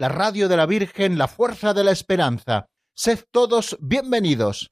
la radio de la Virgen, la fuerza de la esperanza. Sed todos bienvenidos.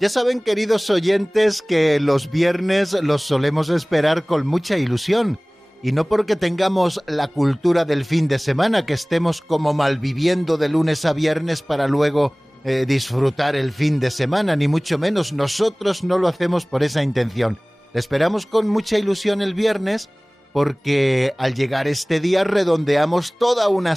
Ya saben, queridos oyentes, que los viernes los solemos esperar con mucha ilusión. Y no porque tengamos la cultura del fin de semana, que estemos como malviviendo de lunes a viernes para luego eh, disfrutar el fin de semana, ni mucho menos. Nosotros no lo hacemos por esa intención. Esperamos con mucha ilusión el viernes porque al llegar este día redondeamos toda una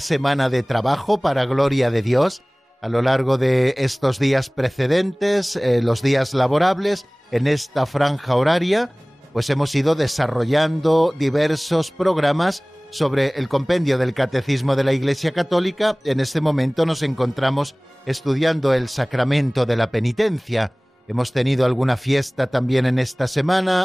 semana de trabajo para gloria de Dios a lo largo de estos días precedentes, eh, los días laborables, en esta franja horaria, pues hemos ido desarrollando diversos programas sobre el compendio del Catecismo de la Iglesia Católica. En este momento nos encontramos estudiando el sacramento de la penitencia. Hemos tenido alguna fiesta también en esta semana,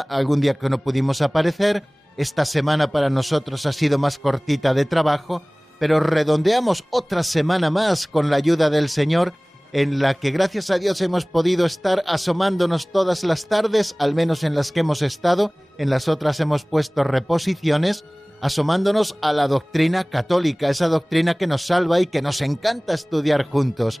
algún día que no pudimos aparecer. Esta semana para nosotros ha sido más cortita de trabajo, pero redondeamos otra semana más con la ayuda del Señor en la que gracias a Dios hemos podido estar asomándonos todas las tardes, al menos en las que hemos estado, en las otras hemos puesto reposiciones, asomándonos a la doctrina católica, esa doctrina que nos salva y que nos encanta estudiar juntos.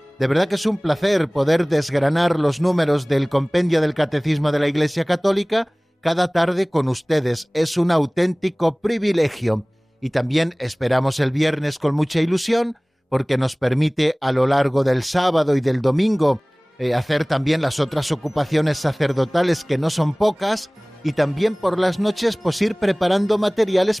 De verdad que es un placer poder desgranar los números del compendio del Catecismo de la Iglesia Católica cada tarde con ustedes. Es un auténtico privilegio y también esperamos el viernes con mucha ilusión porque nos permite a lo largo del sábado y del domingo eh, hacer también las otras ocupaciones sacerdotales que no son pocas y también por las noches pues ir preparando materiales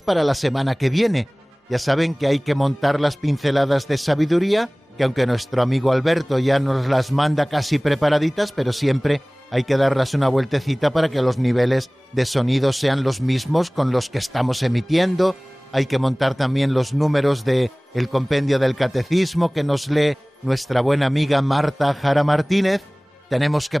para la semana que viene. Ya saben que hay que montar las pinceladas de sabiduría, que aunque nuestro amigo Alberto ya nos las manda casi preparaditas, pero siempre hay que darlas una vueltecita para que los niveles de sonido sean los mismos con los que estamos emitiendo, hay que montar también los números de el compendio del catecismo que nos lee nuestra buena amiga Marta Jara Martínez. Tenemos que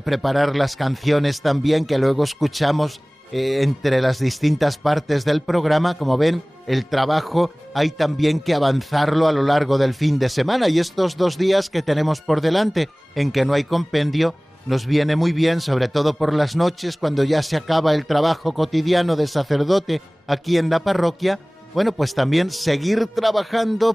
preparar las canciones también que luego escuchamos eh, entre las distintas partes del programa. Como ven, el trabajo hay también que avanzarlo a lo largo del fin de semana y estos dos días que tenemos por delante en que no hay compendio nos viene muy bien, sobre todo por las noches cuando ya se acaba el trabajo cotidiano de sacerdote aquí en la parroquia, bueno, pues también seguir trabajando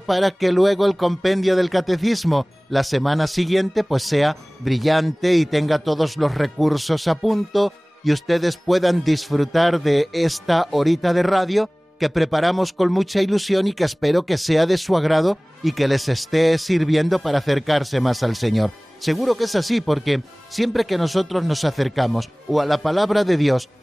para que luego el compendio del catecismo la semana siguiente pues sea brillante y tenga todos los recursos a punto y ustedes puedan disfrutar de esta horita de radio que preparamos con mucha ilusión y que espero que sea de su agrado y que les esté sirviendo para acercarse más al Señor. Seguro que es así porque siempre que nosotros nos acercamos o a la palabra de Dios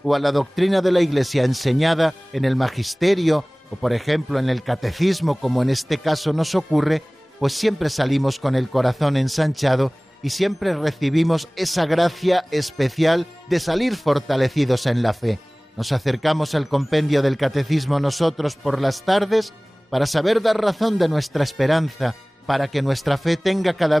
o a la doctrina de la Iglesia enseñada en el magisterio o por ejemplo en el catecismo, como en este caso nos ocurre, pues siempre salimos con el corazón ensanchado y siempre recibimos esa gracia especial de salir fortalecidos en la fe. Nos acercamos al compendio del catecismo nosotros por las tardes para saber dar razón de nuestra esperanza, para que nuestra fe tenga cada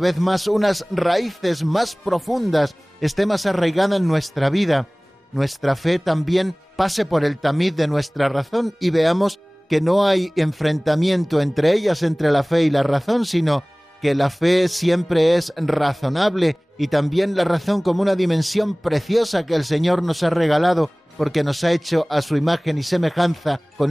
vez más unas raíces más profundas, esté más arraigada en nuestra vida, nuestra fe también pase por el tamiz de nuestra razón y veamos que no hay enfrentamiento entre ellas, entre la fe y la razón, sino que la fe siempre es razonable y también la razón como una dimensión preciosa que el Señor nos ha regalado porque nos ha hecho a su imagen y semejanza con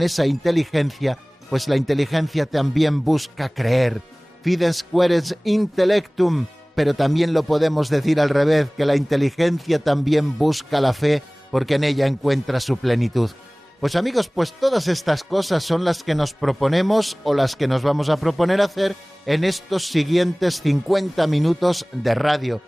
esa inteligencia, pues la inteligencia también busca creer. Fides queres intellectum, pero también lo podemos decir al revés, que la inteligencia también busca la fe porque en ella encuentra su plenitud. Pues amigos, pues todas estas cosas son las que nos proponemos o las que nos vamos a proponer hacer en estos siguientes 50 minutos de radio.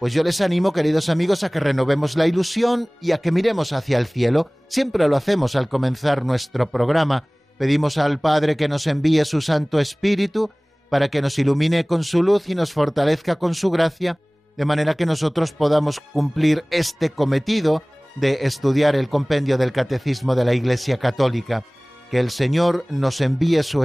Pues yo les animo, queridos amigos, a que renovemos la ilusión y a que miremos hacia el cielo. Siempre lo hacemos al comenzar nuestro programa. Pedimos al Padre que nos envíe su Santo Espíritu para que nos ilumine con su luz y nos fortalezca con su gracia de manera que nosotros podamos cumplir este cometido de estudiar el compendio del Catecismo de la Iglesia Católica. Que el Señor nos envíe su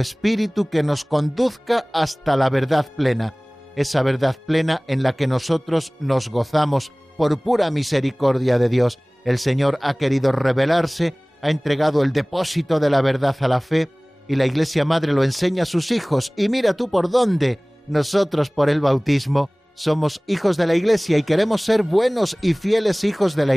Espíritu que nos conduzca hasta la verdad plena, esa verdad plena en la que nosotros nos gozamos por pura misericordia de Dios. El Señor ha querido revelarse, ha entregado el depósito de la verdad a la fe, y la Iglesia Madre lo enseña a sus hijos. Y mira tú por dónde. Nosotros por el bautismo somos hijos de la Iglesia y queremos ser buenos y fieles hijos de la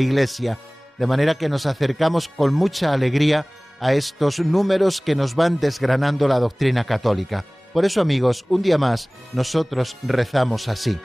Iglesia, de manera que nos acercamos con mucha alegría a estos números que nos van desgranando la doctrina católica. Por eso amigos, un día más nosotros rezamos así.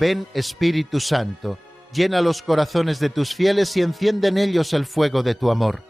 Ven Espíritu Santo, llena los corazones de tus fieles y enciende en ellos el fuego de tu amor.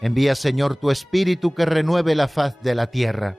Envía Señor tu Espíritu que renueve la faz de la tierra.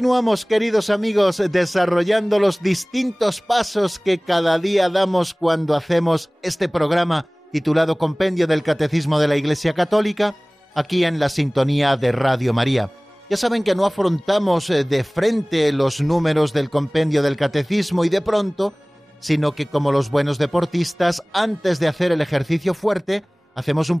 Continuamos, queridos amigos, desarrollando los distintos pasos que cada día damos cuando hacemos este programa titulado Compendio del Catecismo de la Iglesia Católica, aquí en la sintonía de Radio María. Ya saben que no afrontamos eh, de frente los números del Compendio del Catecismo y de pronto, sino que como los buenos deportistas, antes de hacer el ejercicio fuerte, hacemos un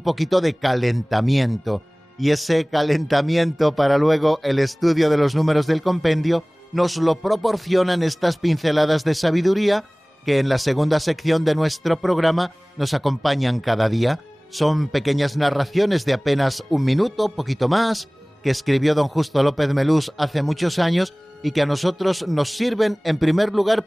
poquito de calentamiento y ese calentamiento para luego el estudio de los números del compendio nos lo proporcionan estas pinceladas de sabiduría que en la segunda sección de nuestro programa nos acompañan cada día. Son pequeñas narraciones de apenas un minuto, poquito más, que escribió don Justo López Melús hace muchos años y que a nosotros nos sirven en primer lugar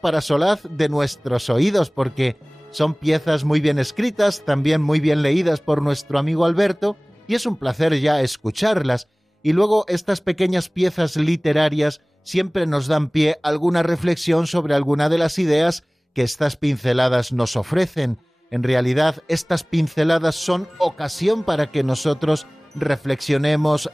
para solaz de nuestros oídos, porque son piezas muy bien escritas, también muy bien leídas por nuestro amigo Alberto, y es un placer ya escucharlas, y luego estas pequeñas piezas literarias siempre nos dan pie a alguna reflexión sobre alguna de las ideas que estas pinceladas nos ofrecen. En realidad, estas pinceladas son ocasión para que nosotros reflexionemos,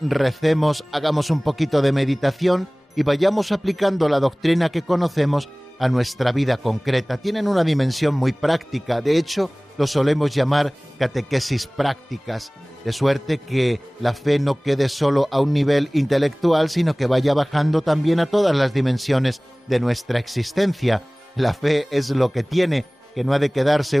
recemos, hagamos un poquito de meditación y vayamos aplicando la doctrina que conocemos a nuestra vida concreta. Tienen una dimensión muy práctica, de hecho, lo solemos llamar catequesis prácticas de suerte que la fe no quede solo a un nivel intelectual, sino que vaya bajando también a todas las dimensiones de nuestra existencia. La fe es lo que tiene, que no ha de quedarse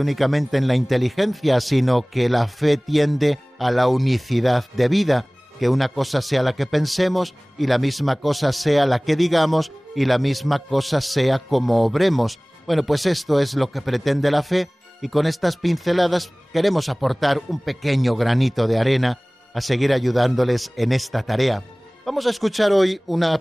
únicamente en la inteligencia, sino que la fe tiende a la unicidad de vida, que una cosa sea la que pensemos y la misma cosa sea la que digamos y la misma cosa sea como obremos. Bueno, pues esto es lo que pretende la fe y con estas pinceladas queremos aportar un pequeño granito de arena a seguir ayudándoles en esta tarea. Vamos a escuchar hoy una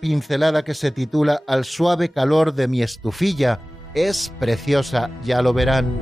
pincelada que se titula Al suave calor de mi estufilla. Es preciosa, ya lo verán.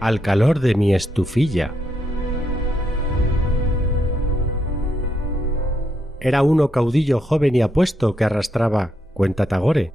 Al calor de mi estufilla. Era uno caudillo joven y apuesto que arrastraba, cuenta Tagore.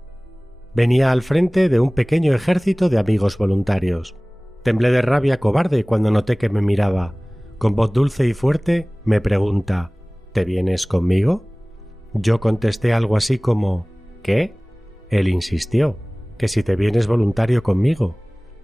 Venía al frente de un pequeño ejército de amigos voluntarios. Temblé de rabia cobarde cuando noté que me miraba. Con voz dulce y fuerte me pregunta ¿Te vienes conmigo? Yo contesté algo así como ¿Qué? Él insistió que si te vienes voluntario conmigo.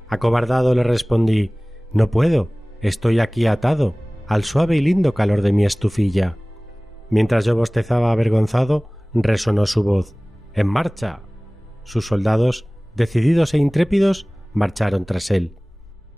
Acobardado le respondí No puedo, estoy aquí atado al suave y lindo calor de mi estufilla. Mientras yo bostezaba avergonzado, resonó su voz En marcha. Sus soldados, decididos e intrépidos, marcharon tras él.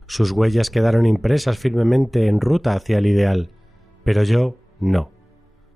Sus huellas quedaron impresas firmemente en ruta hacia el ideal, pero yo no.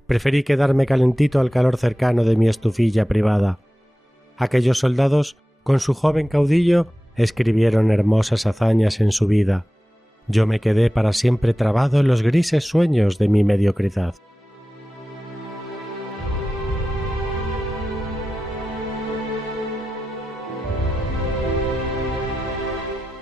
Preferí quedarme calentito al calor cercano de mi estufilla privada. Aquellos soldados, con su joven caudillo, escribieron hermosas hazañas en su vida. Yo me quedé para siempre trabado en los grises sueños de mi mediocridad.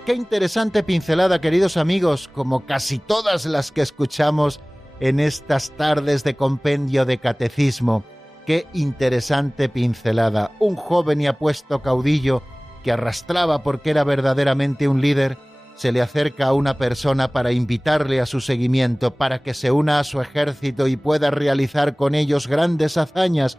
Qué interesante pincelada, queridos amigos, como casi todas las que escuchamos en estas tardes de compendio de catecismo. Qué interesante pincelada. Un joven y apuesto caudillo que arrastraba porque era verdaderamente un líder, se le acerca a una persona para invitarle a su seguimiento, para que se una a su ejército y pueda realizar con ellos grandes hazañas,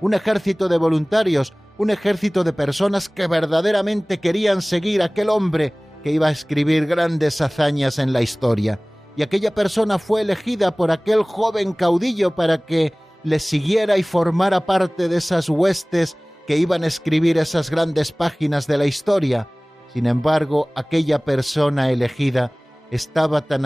un ejército de voluntarios, un ejército de personas que verdaderamente querían seguir a aquel hombre que iba a escribir grandes hazañas en la historia. Y aquella persona fue elegida por aquel joven caudillo para que le siguiera y formara parte de esas huestes que iban a escribir esas grandes páginas de la historia. Sin embargo, aquella persona elegida estaba tan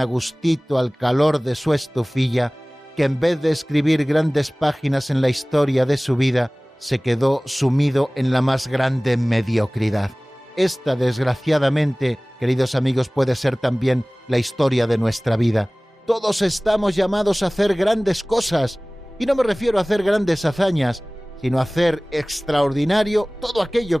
agustito al calor de su estufilla que en vez de escribir grandes páginas en la historia de su vida, se quedó sumido en la más grande mediocridad. Esta, desgraciadamente, queridos amigos, puede ser también la historia de nuestra vida. Todos estamos llamados a hacer grandes cosas, y no me refiero a hacer grandes hazañas, sino a hacer extraordinario todo aquello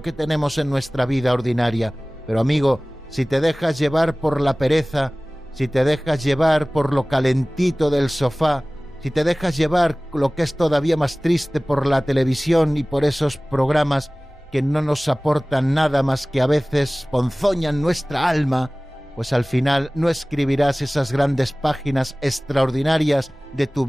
que tenemos en nuestra vida ordinaria. Pero amigo, si te dejas llevar por la pereza, si te dejas llevar por lo calentito del sofá, si te dejas llevar lo que es todavía más triste por la televisión y por esos programas que no nos aportan nada más que a veces ponzoñan nuestra alma, pues al final no escribirás esas grandes páginas extraordinarias de tu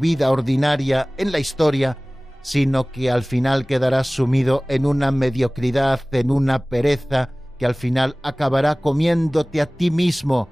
vida ordinaria en la historia, sino que al final quedarás sumido en una mediocridad, en una pereza, que al final acabará comiéndote a ti mismo.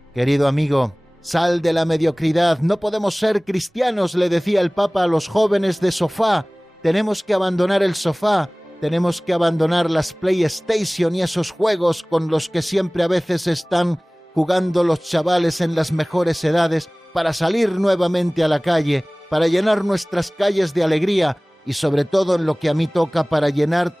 Querido amigo, sal de la mediocridad, no podemos ser cristianos, le decía el Papa a los jóvenes de sofá, tenemos que abandonar el sofá, tenemos que abandonar las PlayStation y esos juegos con los que siempre a veces están jugando los chavales en las mejores edades para salir nuevamente a la calle, para llenar nuestras calles de alegría y sobre todo en lo que a mí toca para llenar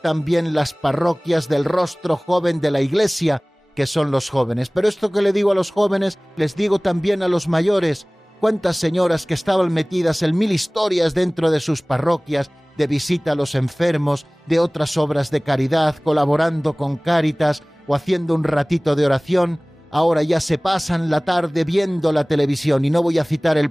también las parroquias del rostro joven de la iglesia, que son los jóvenes. Pero esto que le digo a los jóvenes, les digo también a los mayores. Cuántas señoras que estaban metidas en mil historias dentro de sus parroquias, de visita a los enfermos, de otras obras de caridad, colaborando con Cáritas o haciendo un ratito de oración, ahora ya se pasan la tarde viendo la televisión y no voy a citar el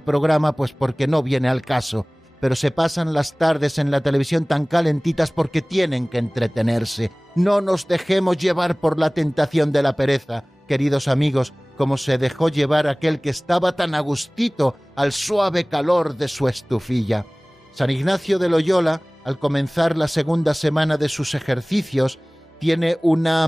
programa pues porque no viene al caso, pero se pasan las tardes en la televisión tan calentitas porque tienen que entretenerse. No nos dejemos llevar por la tentación de la pereza, queridos amigos, como se dejó llevar aquel que estaba tan agustito al suave calor de su estufilla. San Ignacio de Loyola, al comenzar la segunda semana de sus ejercicios, tiene una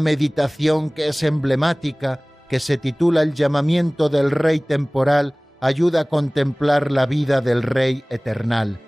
meditación que es emblemática, que se titula El llamamiento del Rey temporal, ayuda a contemplar la vida del Rey eternal.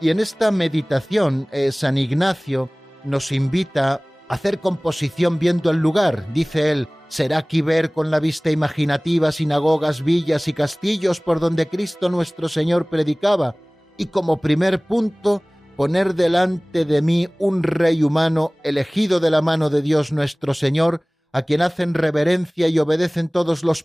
Y en esta meditación, eh, San Ignacio nos invita a hacer composición viendo el lugar. Dice él, será aquí ver con la vista imaginativa sinagogas, villas y castillos por donde Cristo nuestro Señor predicaba, y como primer punto poner delante de mí un rey humano elegido de la mano de Dios nuestro Señor, a quien hacen reverencia y obedecen todos los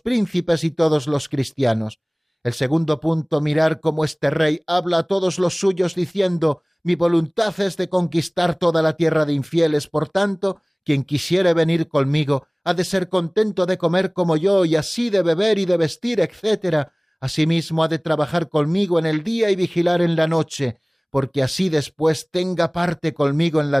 príncipes y todos los cristianos. El segundo punto, mirar cómo este rey habla a todos los suyos diciendo mi voluntad es de conquistar toda la tierra de infieles, por tanto, quien quisiere venir conmigo ha de ser contento de comer como yo y así de beber y de vestir, etc. Asimismo ha de trabajar conmigo en el día y vigilar en la noche, porque así después tenga parte conmigo en la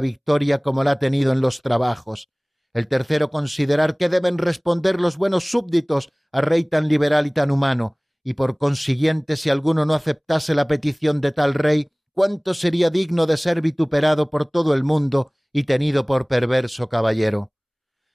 victoria como la ha tenido en los trabajos. El tercero, considerar que deben responder los buenos súbditos a rey tan liberal y tan humano, y por consiguiente si alguno no aceptase la petición de tal rey, cuánto sería digno de ser vituperado por todo el mundo y tenido por perverso caballero.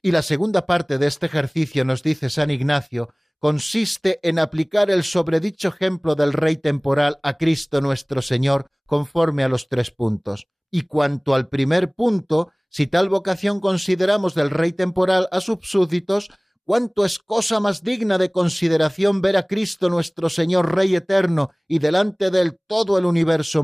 Y la segunda parte de este ejercicio, nos dice San Ignacio, consiste en aplicar el sobredicho ejemplo del Rey temporal a Cristo nuestro Señor conforme a los tres puntos. Y cuanto al primer punto, si tal vocación consideramos del Rey temporal a sus súbditos, cuánto es cosa más digna de consideración ver a Cristo nuestro Señor Rey eterno y delante de él todo el universo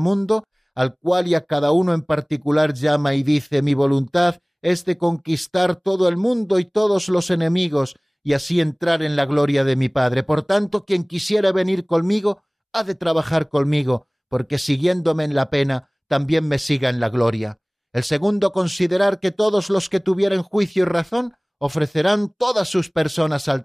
mundo, al cual y a cada uno en particular llama y dice mi voluntad es de conquistar todo el mundo y todos los enemigos, y así entrar en la gloria de mi Padre. Por tanto, quien quisiera venir conmigo, ha de trabajar conmigo, porque siguiéndome en la pena, también me siga en la gloria. El segundo, considerar que todos los que tuvieren juicio y razón ofrecerán todas sus personas al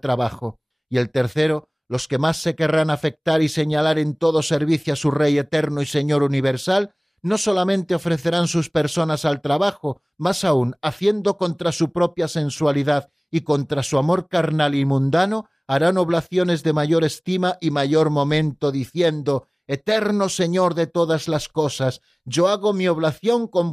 trabajo, y el tercero, los que más se querrán afectar y señalar en todo servicio a su Rey eterno y Señor universal, no solamente ofrecerán sus personas al trabajo, más aún, haciendo contra su propia sensualidad y contra su amor carnal y mundano, harán oblaciones de mayor estima y mayor momento, diciendo Eterno Señor de todas las cosas, yo hago mi oblación con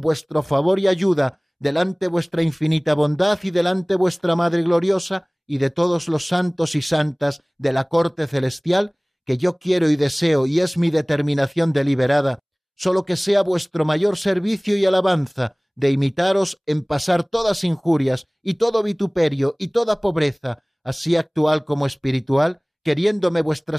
vuestro favor y ayuda, delante vuestra infinita bondad y delante vuestra Madre gloriosa y de todos los santos y santas de la corte celestial, que yo quiero y deseo y es mi determinación deliberada, solo que sea vuestro mayor servicio y alabanza, de imitaros en pasar todas injurias y todo vituperio y toda pobreza, así actual como espiritual, queriéndome vuestra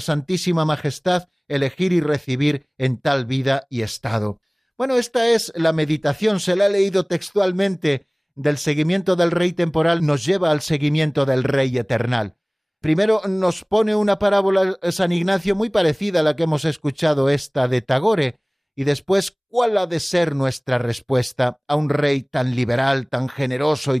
santísima majestad elegir y recibir en tal vida y estado. Bueno, esta es la meditación, se la ha leído textualmente del seguimiento del rey temporal, nos lleva al seguimiento del rey eternal. Primero nos pone una parábola San Ignacio muy parecida a la que hemos escuchado esta de Tagore, y después cuál ha de ser nuestra respuesta a un rey tan liberal, tan generoso y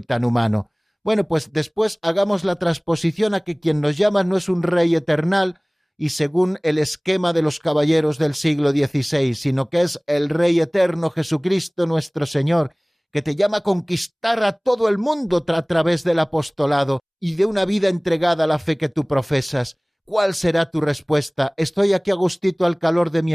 tan humano. Bueno, pues después hagamos la transposición a que quien nos llama no es un rey eternal y según el esquema de los caballeros del siglo XVI, sino que es el Rey eterno Jesucristo nuestro Señor, que te llama a conquistar a todo el mundo a través del apostolado y de una vida entregada a la fe que tú profesas. ¿Cuál será tu respuesta? ¿Estoy aquí a gustito al calor de mi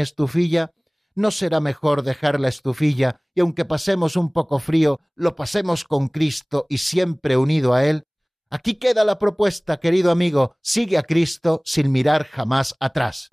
estufilla? ¿No será mejor dejar la estufilla y aunque pasemos un poco frío, lo pasemos con Cristo y siempre unido a Él? Aquí queda la propuesta, querido amigo, sigue a Cristo sin mirar jamás atrás.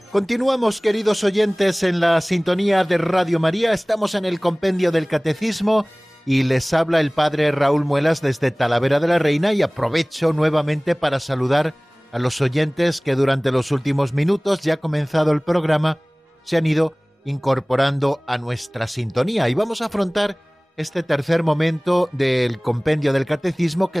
Continuamos, queridos oyentes, en la sintonía de Radio María. Estamos en el compendio del Catecismo y les habla el padre Raúl Muelas desde Talavera de la Reina y aprovecho nuevamente para saludar a los oyentes que durante los últimos minutos, ya comenzado el programa, se han ido incorporando a nuestra sintonía. Y vamos a afrontar este tercer momento del compendio del Catecismo que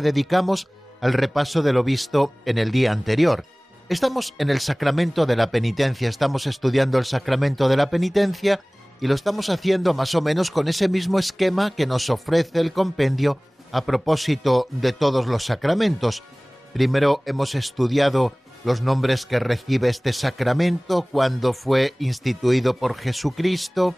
dedicamos al repaso de lo visto en el día anterior. Estamos en el sacramento de la penitencia, estamos estudiando el sacramento de la penitencia y lo estamos haciendo más o menos con ese mismo esquema que nos ofrece el compendio a propósito de todos los sacramentos. Primero hemos estudiado los nombres que recibe este sacramento, cuándo fue instituido por Jesucristo,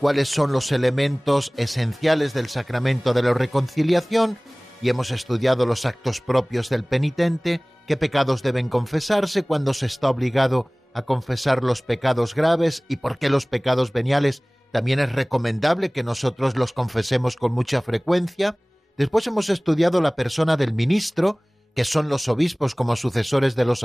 cuáles son los elementos esenciales del sacramento de la reconciliación, y hemos estudiado los actos propios del penitente, qué pecados deben confesarse, cuando se está obligado a confesar los pecados graves y por qué los pecados veniales también es recomendable que nosotros los confesemos con mucha frecuencia. Después hemos estudiado la persona del ministro, que son los obispos como sucesores de los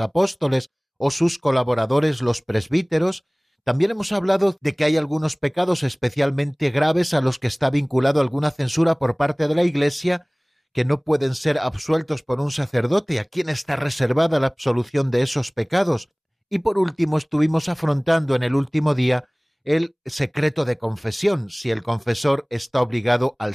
apóstoles o sus colaboradores los presbíteros. También hemos hablado de que hay algunos pecados especialmente graves a los que está vinculado alguna censura por parte de la Iglesia que no pueden ser absueltos por un sacerdote, a quien está reservada la absolución de esos pecados. Y por último estuvimos afrontando en el último día el secreto de confesión, si el confesor está obligado al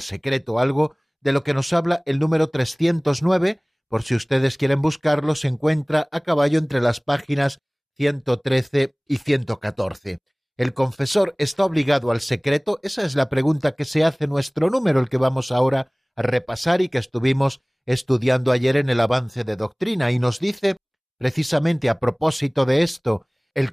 secreto, algo de lo que nos habla el número 309, por si ustedes quieren buscarlo, se encuentra a caballo entre las páginas 113 y 114. ¿El confesor está obligado al secreto? Esa es la pregunta que se hace nuestro número, el que vamos ahora repasar y que estuvimos estudiando ayer en el avance de doctrina. Y nos dice precisamente a propósito de esto el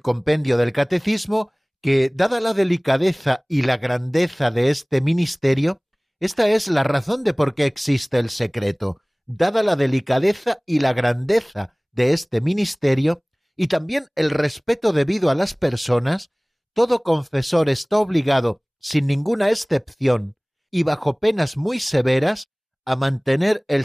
compendio del catecismo que dada la delicadeza y la grandeza de este ministerio, esta es la razón de por qué existe el secreto, dada la delicadeza y la grandeza de este ministerio y también el respeto debido a las personas, todo confesor está obligado, sin ninguna excepción, y bajo penas muy severas a mantener el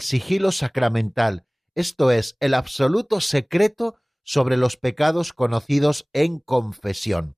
sigilo sacramental, esto es, el absoluto secreto sobre los pecados conocidos en confesión.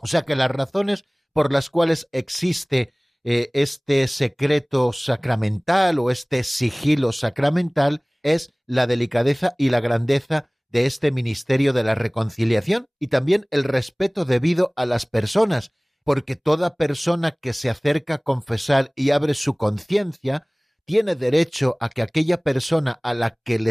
O sea que las razones por las cuales existe eh, este secreto sacramental o este sigilo sacramental es la delicadeza y la grandeza de este ministerio de la reconciliación y también el respeto debido a las personas, porque toda persona que se acerca a confesar y abre su conciencia tiene derecho a que aquella persona a la que le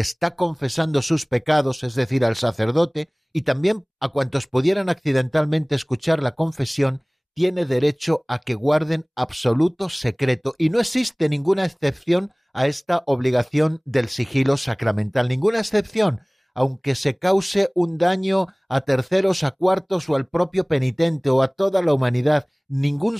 está confesando sus pecados, es decir, al sacerdote, y también a cuantos pudieran accidentalmente escuchar la confesión, tiene derecho a que guarden absoluto secreto. Y no existe ninguna excepción a esta obligación del sigilo sacramental, ninguna excepción, aunque se cause un daño a terceros, a cuartos o al propio penitente o a toda la humanidad, ningún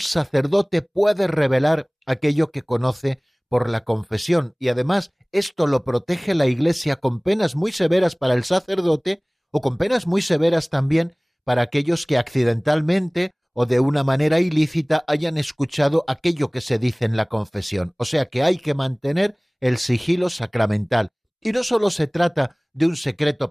sacerdote puede revelar aquello que conoce por la confesión y además esto lo protege la Iglesia con penas muy severas para el sacerdote o con penas muy severas también para aquellos que accidentalmente o de una manera ilícita hayan escuchado aquello que se dice en la confesión. O sea que hay que mantener el sigilo sacramental. Y no solo se trata de un secreto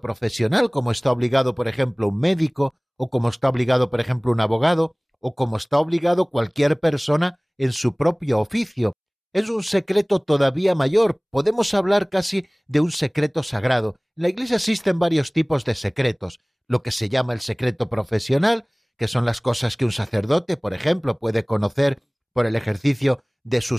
profesional, como está obligado, por ejemplo, un médico, o como está obligado, por ejemplo, un abogado, o como está obligado cualquier persona en su propio oficio. Es un secreto todavía mayor. Podemos hablar casi de un secreto sagrado. En la Iglesia existen varios tipos de secretos. Lo que se llama el secreto profesional, que son las cosas que un sacerdote, por ejemplo, puede conocer por el ejercicio de su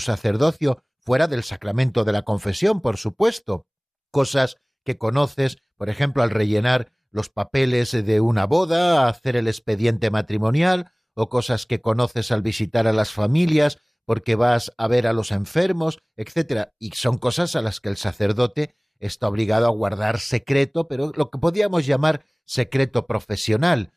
sacerdocio fuera del sacramento de la confesión, por supuesto. Cosas que conoces, por ejemplo, al rellenar los papeles de una boda, hacer el expediente matrimonial, o cosas que conoces al visitar a las familias, porque vas a ver a los enfermos, etcétera, y son cosas a las que el sacerdote está obligado a guardar secreto, pero lo que podríamos llamar secreto profesional,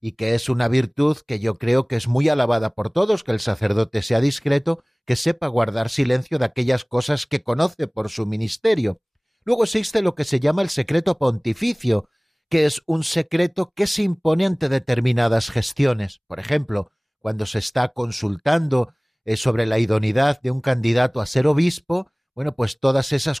y que es una virtud que yo creo que es muy alabada por todos, que el sacerdote sea discreto, que sepa guardar silencio de aquellas cosas que conoce por su ministerio. Luego existe lo que se llama el secreto pontificio, que es un secreto que se impone ante determinadas gestiones. Por ejemplo, cuando se está consultando eh, sobre la idoneidad de un candidato a ser obispo, bueno, pues todas esas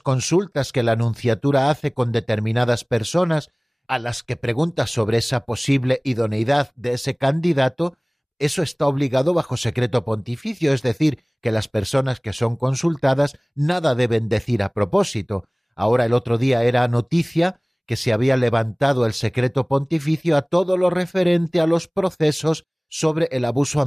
consultas que la Anunciatura hace con determinadas personas a las que pregunta sobre esa posible idoneidad de ese candidato, eso está obligado bajo secreto pontificio, es decir, que las personas que son consultadas nada deben decir a propósito. Ahora el otro día era noticia que se había levantado el secreto pontificio a todo lo referente a los procesos sobre el abuso a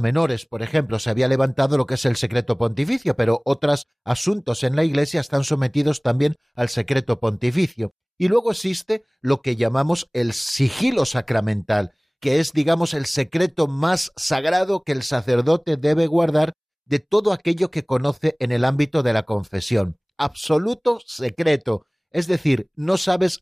menores. Por ejemplo, se había levantado lo que es el secreto pontificio, pero otros asuntos en la Iglesia están sometidos también al secreto pontificio. Y luego existe lo que llamamos el sigilo sacramental, que es, digamos, el secreto más sagrado que el sacerdote debe guardar de todo aquello que conoce en el ámbito de la confesión. Absoluto secreto. Es decir, no sabes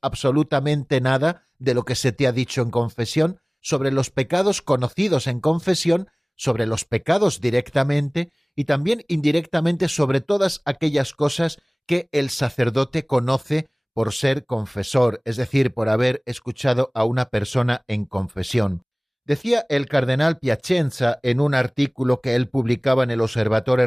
absolutamente nada de lo que se te ha dicho en confesión, sobre los pecados conocidos en confesión, sobre los pecados directamente y también indirectamente sobre todas aquellas cosas que el sacerdote conoce por ser confesor, es decir, por haber escuchado a una persona en confesión. Decía el cardenal Piacenza en un artículo que él publicaba en el Observatorio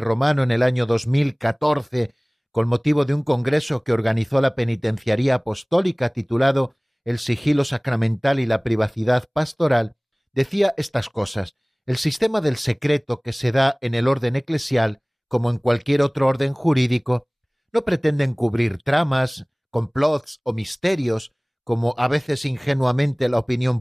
Romano en el año 2014 con motivo de un congreso que organizó la Penitenciaría Apostólica titulado El sigilo sacramental y la privacidad pastoral, decía estas cosas. El sistema del secreto que se da en el orden eclesial, como en cualquier otro orden jurídico, no pretende encubrir tramas, complots o misterios, como a veces ingenuamente la opinión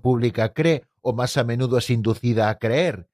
pública cree o más a menudo es inducida a creer.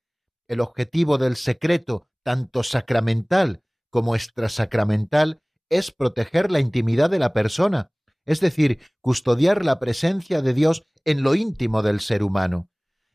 El objetivo del secreto, tanto sacramental como extrasacramental, es proteger la intimidad de la persona, es decir, custodiar la presencia de Dios en lo íntimo del ser humano.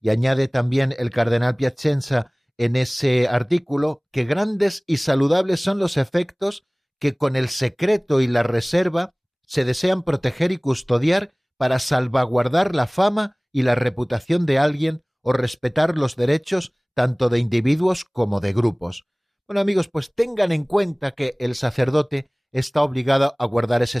Y añade también el cardenal Piacenza en ese artículo que grandes y saludables son los efectos que con el secreto y la reserva se desean proteger y custodiar para salvaguardar la fama y la reputación de alguien o respetar los derechos tanto de individuos como de grupos. Bueno amigos, pues tengan en cuenta que el sacerdote está obligado a guardar ese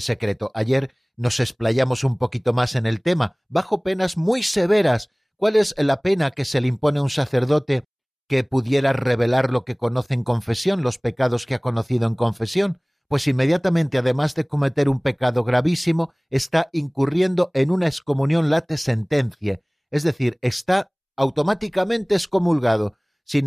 secreto. Ayer nos explayamos un poquito más en el tema, bajo penas muy severas. ¿Cuál es la pena que se le impone a un sacerdote que pudiera revelar lo que conoce en confesión, los pecados que ha conocido en confesión? pues inmediatamente, además de cometer un pecado gravísimo, está incurriendo en una excomunión late sentencia, es decir, está automáticamente excomulgado, sin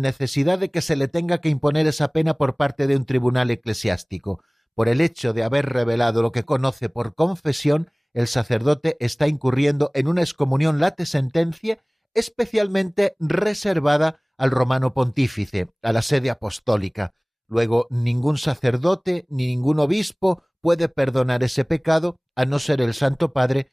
necesidad de que se le tenga que imponer esa pena por parte de un tribunal eclesiástico. Por el hecho de haber revelado lo que conoce por confesión, el sacerdote está incurriendo en una excomunión late sentencia especialmente reservada al romano pontífice, a la sede apostólica. Luego, ningún sacerdote ni ningún obispo puede perdonar ese pecado a no ser el Santo Padre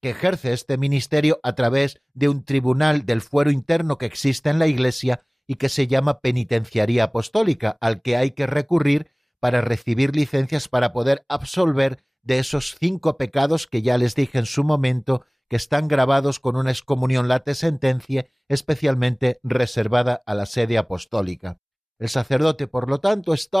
que ejerce este ministerio a través de un tribunal del fuero interno que existe en la Iglesia y que se llama penitenciaría apostólica, al que hay que recurrir para recibir licencias para poder absolver de esos cinco pecados que ya les dije en su momento que están grabados con una excomunión late sentencia especialmente reservada a la sede apostólica. El sacerdote, por lo tanto, está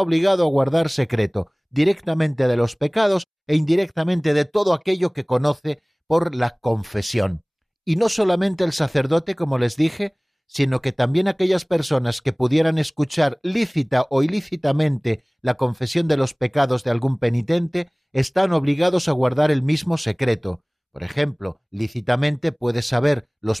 obligado a guardar secreto directamente de los pecados e indirectamente de todo aquello que conoce por la confesión. Y no solamente el sacerdote, como les dije, sino que también aquellas personas que pudieran escuchar lícita o ilícitamente la confesión de los pecados de algún penitente están obligados a guardar el mismo secreto. Por ejemplo, lícitamente puede saber los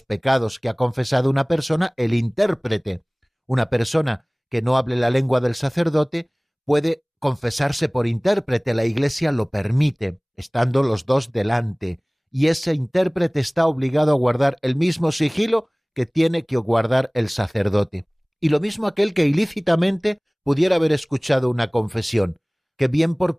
pecados que ha confesado una persona el intérprete. Una persona que no hable la lengua del sacerdote puede confesarse por intérprete, la Iglesia lo permite, estando los dos delante, y ese intérprete está obligado a guardar el mismo sigilo que tiene que guardar el sacerdote. Y lo mismo aquel que ilícitamente pudiera haber escuchado una confesión, que bien por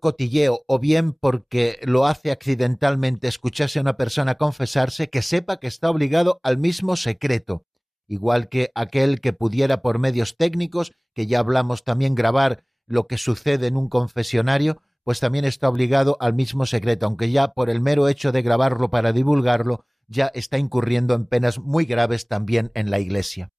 cotilleo o bien porque lo hace accidentalmente escuchase a una persona confesarse, que sepa que está obligado al mismo secreto, igual que aquel que pudiera por medios técnicos, que ya hablamos también grabar lo que sucede en un confesionario, pues también está obligado al mismo secreto, aunque ya por el mero hecho de grabarlo para divulgarlo, ya está incurriendo en penas muy graves también en la Iglesia.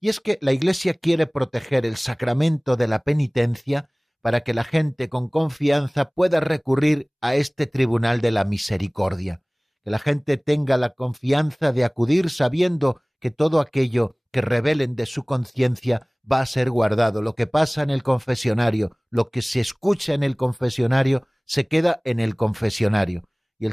Y es que la Iglesia quiere proteger el sacramento de la penitencia para que la gente con confianza pueda recurrir a este tribunal de la misericordia, que la gente tenga la confianza de acudir sabiendo que todo aquello que revelen de su conciencia va a ser guardado. Lo que pasa en el confesionario, lo que se escucha en el confesionario, se queda en el confesionario. Y el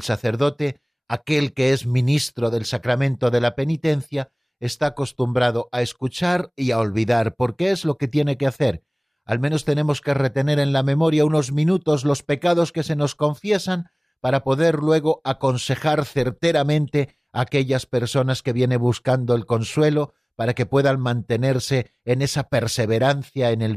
sacerdote aquel que es ministro del sacramento de la penitencia está acostumbrado a escuchar y a olvidar, porque es lo que tiene que hacer. Al menos tenemos que retener en la memoria unos minutos los pecados que se nos confiesan para poder luego aconsejar certeramente a aquellas personas que viene buscando el consuelo para que puedan mantenerse en esa perseverancia en el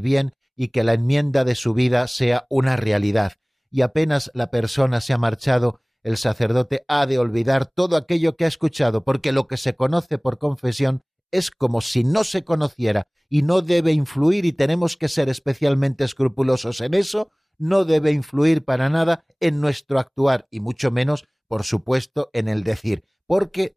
bien y que la enmienda de su vida sea una realidad. Y apenas la persona se ha marchado, el sacerdote ha de olvidar todo aquello que ha escuchado, porque lo que se conoce por confesión es como si no se conociera y no debe influir, y tenemos que ser especialmente escrupulosos en eso, no debe influir para nada en nuestro actuar y mucho menos, por supuesto, en el decir, porque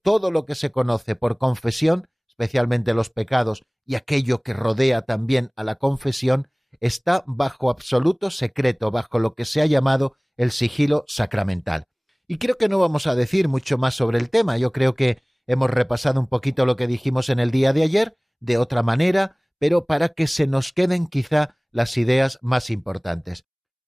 todo lo que se conoce por confesión, especialmente los pecados y aquello que rodea también a la confesión, está bajo absoluto secreto, bajo lo que se ha llamado el sigilo sacramental. Y creo que no vamos a decir mucho más sobre el tema. Yo creo que hemos repasado un poquito lo que dijimos en el día de ayer, de otra manera, pero para que se nos queden quizá las ideas más importantes.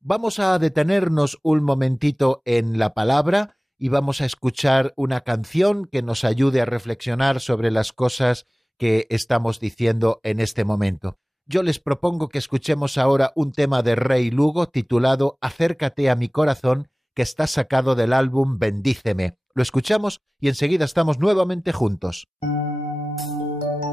Vamos a detenernos un momentito en la palabra y vamos a escuchar una canción que nos ayude a reflexionar sobre las cosas que estamos diciendo en este momento. Yo les propongo que escuchemos ahora un tema de Rey Lugo titulado Acércate a mi corazón que está sacado del álbum Bendíceme. Lo escuchamos y enseguida estamos nuevamente juntos.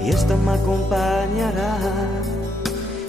Y esto me acompañará.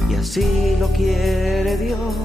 Y así lo quiere Dios.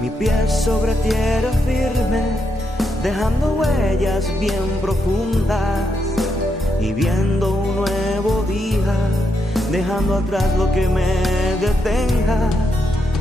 Mi pie sobre tierra firme, dejando huellas bien profundas. Y viendo un nuevo día, dejando atrás lo que me detenga,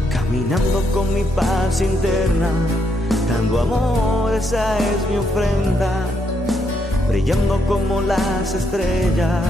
caminando con mi paz interna, dando amor, esa es mi ofrenda brillando como las estrellas,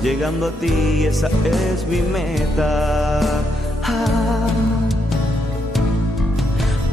llegando a ti, esa es mi meta. Ah.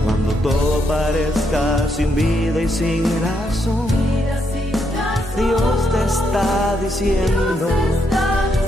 Cuando todo parezca sin vida y sin razón, Dios te está diciendo,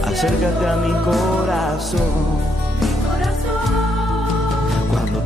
acércate a mi corazón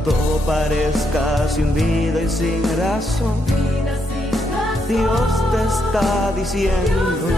todo parezca sin vida y sin razón. Dios te está diciendo,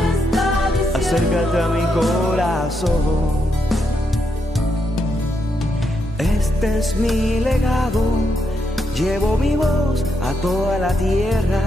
acércate a mi corazón. Este es mi legado, llevo mi voz a toda la tierra.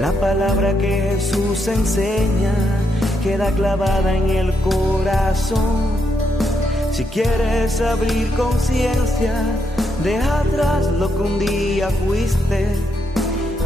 La palabra que Jesús enseña queda clavada en el corazón. Si quieres abrir conciencia, Deja atrás lo que un día fuiste.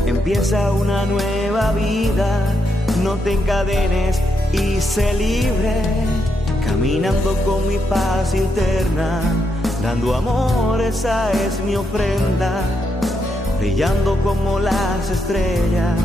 Empieza una nueva vida. No te encadenes y sé libre. Caminando con mi paz interna. Dando amor, esa es mi ofrenda. Brillando como las estrellas.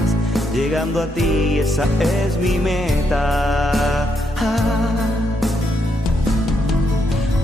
Llegando a ti, esa es mi meta. Ah.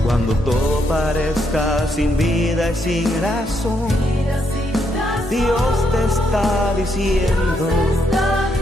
Cuando todo parezca sin vida y sin razón, Dios te está diciendo,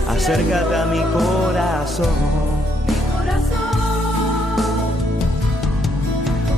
acércate a mi corazón.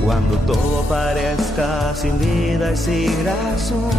Cuando todo parezca sin vida y sin razón,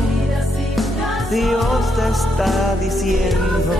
Dios te está diciendo,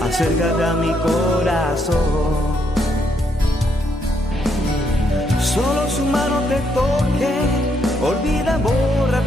acércate a mi corazón. Solo su mano te toque, olvida, borra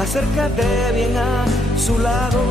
acércate bien a su lado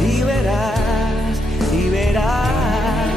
y verás, y verás,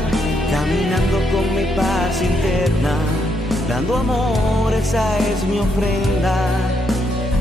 caminando con mi paz interna, dando amor, esa es mi ofrenda,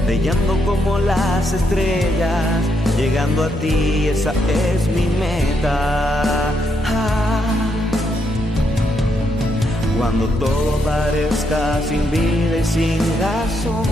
brillando como las estrellas, llegando a ti, esa es mi meta. Cuando todo parezca sin vida y sin razón,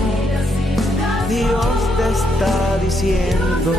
Dios te está diciendo,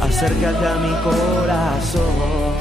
acércate a mi corazón.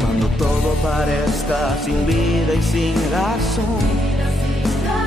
Cuando todo parezca sin vida y sin razón,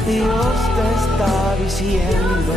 Dios te está diciendo,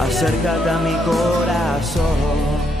acércate a mi corazón.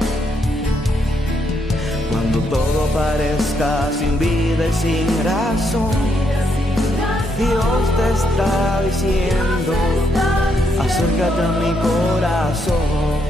Cuando todo parezca sin vida y sin razón, Dios te está diciendo, acércate a mi corazón.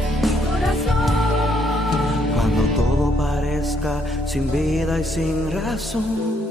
Cuando todo parezca sin vida y sin razón,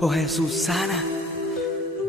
oh Jesús sana,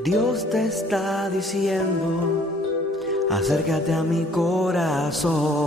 Dios te está diciendo, acércate a mi corazón.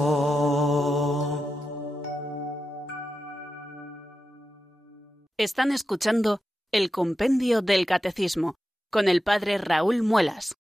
Están escuchando el Compendio del Catecismo con el Padre Raúl Muelas.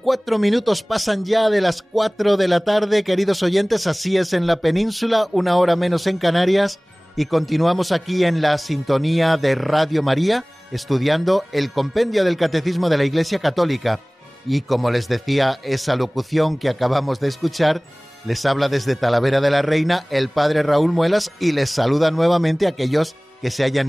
Cuatro minutos pasan ya de las 4 de la tarde, queridos oyentes, así es en la península, una hora menos en Canarias, y continuamos aquí en la sintonía de Radio María, estudiando el compendio del Catecismo de la Iglesia Católica. Y como les decía esa locución que acabamos de escuchar, les habla desde Talavera de la Reina el Padre Raúl Muelas y les saluda nuevamente a aquellos que se hayan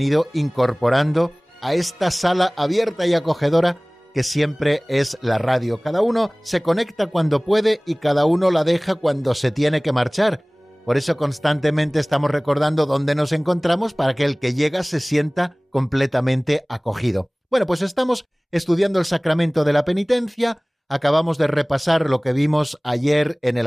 ido incorporando a esta sala abierta y acogedora que siempre es la radio. Cada uno se conecta cuando puede y cada uno la deja cuando se tiene que marchar. Por eso constantemente estamos recordando dónde nos encontramos para que el que llega se sienta completamente acogido. Bueno, pues estamos estudiando el sacramento de la penitencia, acabamos de repasar lo que vimos ayer en el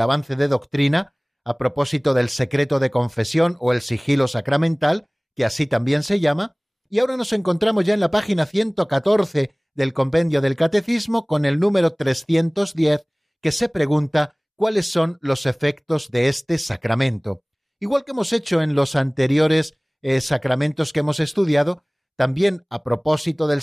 avance de doctrina a propósito del secreto de confesión o el sigilo sacramental, que así también se llama, y ahora nos encontramos ya en la página 114 del compendio del Catecismo con el número 310 que se pregunta cuáles son los efectos de este sacramento. Igual que hemos hecho en los anteriores eh, sacramentos que hemos estudiado, también a propósito del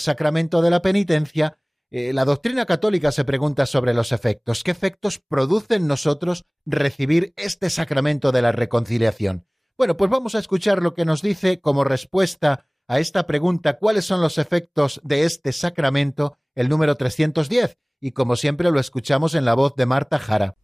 sacramento de la penitencia, Eh, la doctrina católica se pregunta sobre los efectos. ¿Qué efectos produce en nosotros recibir este sacramento de la reconciliación? Bueno, pues vamos a escuchar lo que nos dice como respuesta a esta pregunta, ¿cuáles son los efectos de este sacramento? El número 310. Y como siempre lo escuchamos en la voz de Marta Jara.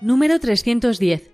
Número 310.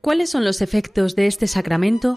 ¿Cuáles son los efectos de este sacramento?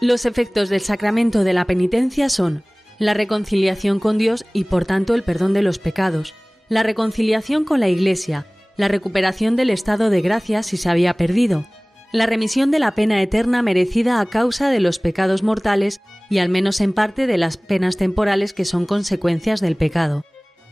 Los efectos del sacramento de la penitencia son la reconciliación con Dios y por tanto el perdón de los pecados, la reconciliación con la Iglesia, la recuperación del estado de gracia si se había perdido, la remisión de la pena eterna merecida a causa de los pecados mortales y al menos en parte de las penas temporales que son consecuencias del pecado,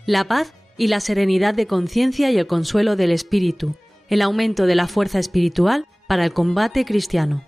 la paz y la serenidad de conciencia y el consuelo del espíritu, el aumento de la fuerza espiritual para el combate cristiano.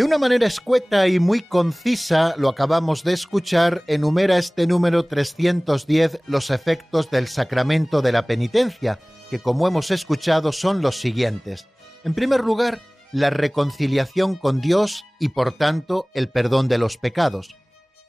De una manera escueta y muy concisa, lo acabamos de escuchar, enumera este número 310 los efectos del sacramento de la penitencia, que como hemos escuchado son los siguientes. En primer lugar, la reconciliación con Dios y por tanto el perdón de los pecados.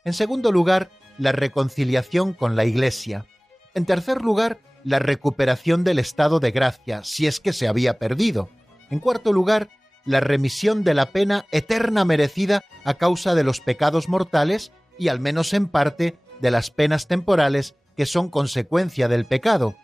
En segundo lugar, la reconciliación con la Iglesia. En tercer lugar, la recuperación del estado de gracia, si es que se había perdido. En cuarto lugar, la remisión de la pena eterna merecida a causa de los pecados mortales y al menos en parte de las penas temporales que son consecuencia del pecado.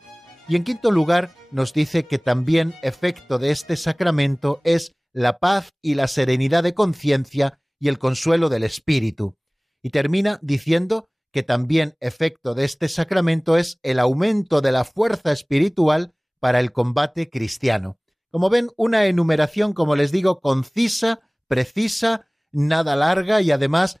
Y en quinto lugar, nos dice que también efecto de este sacramento es la paz y la serenidad de conciencia y el consuelo del espíritu. Y termina diciendo que también efecto de este sacramento es el aumento de la fuerza espiritual para el combate cristiano. Como ven, una enumeración, como les digo, concisa, precisa, nada larga y además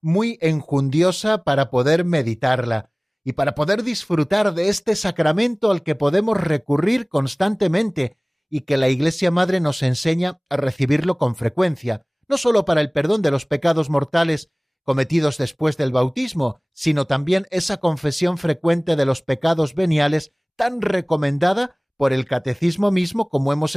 muy enjundiosa para poder meditarla y para poder disfrutar de este sacramento al que podemos recurrir constantemente y que la Iglesia Madre nos enseña a recibirlo con frecuencia, no solo para el perdón de los pecados mortales cometidos después del bautismo, sino también esa confesión frecuente de los pecados veniales tan recomendada por el catecismo mismo, como hemos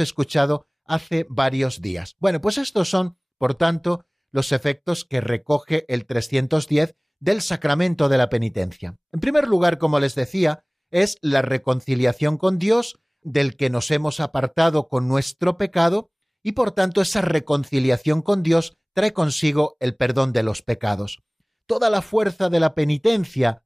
escuchado hace varios días. Bueno, pues estos son, por tanto, los efectos que recoge el 310 del sacramento de la penitencia. En primer lugar, como les decía, es la reconciliación con Dios, del que nos hemos apartado con nuestro pecado, y por tanto esa reconciliación con Dios trae consigo el perdón de los pecados. Toda la fuerza de la penitencia,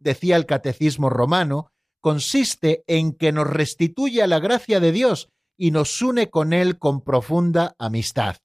decía el catecismo romano, consiste en que nos restituye la gracia de Dios y nos une con Él con profunda amistad.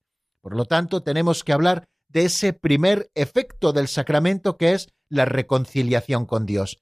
Por lo tanto, tenemos que hablar de ese primer efecto del sacramento que es la reconciliación con Dios.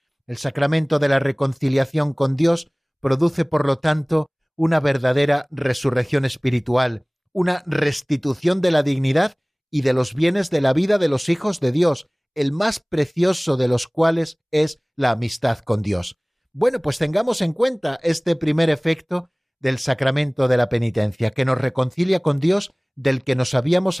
El sacramento de la reconciliación con Dios produce, por lo tanto, una verdadera resurrección espiritual, una restitución de la dignidad y de los bienes de la vida de los hijos de Dios, el más precioso de los cuales es la amistad con Dios. Bueno, pues tengamos en cuenta este primer efecto del sacramento de la penitencia, que nos reconcilia con Dios del que nos habíamos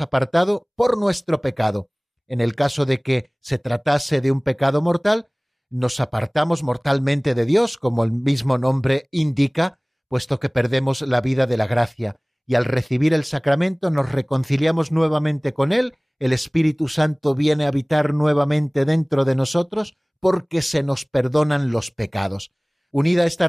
apartado por nuestro pecado. En el caso de que se tratase de un pecado mortal, nos apartamos mortalmente de Dios, como el mismo nombre indica, puesto que perdemos la vida de la gracia, y al recibir el sacramento nos reconciliamos nuevamente con Él, el Espíritu Santo viene a habitar nuevamente dentro de nosotros, porque se nos perdonan los pecados. Unida a esta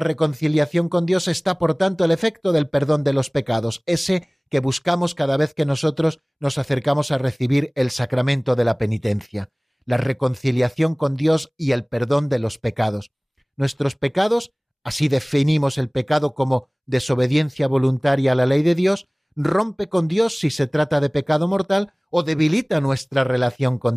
reconciliación con Dios está, por tanto, el efecto del perdón de los pecados, ese que buscamos cada vez que nosotros nos acercamos a recibir el sacramento de la penitencia, la reconciliación con Dios y el perdón de los pecados. Nuestros pecados, así definimos el pecado como desobediencia voluntaria a la ley de Dios, rompe con Dios si se trata de pecado mortal o debilita nuestra relación con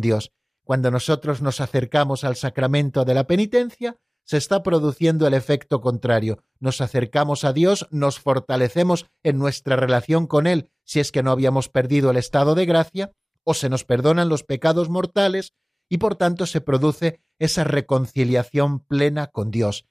Dios. Cuando nosotros nos acercamos al sacramento de la penitencia, se está produciendo el efecto contrario. Nos acercamos a Dios, nos fortalecemos en nuestra relación con Él si es que no habíamos perdido el estado de gracia, o se nos perdonan los pecados mortales, y por tanto se produce esa reconciliación plena con Dios.